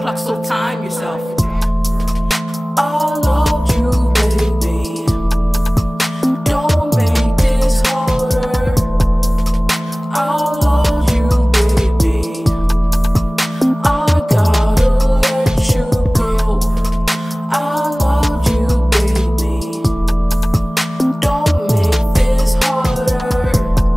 clock, so time yourself.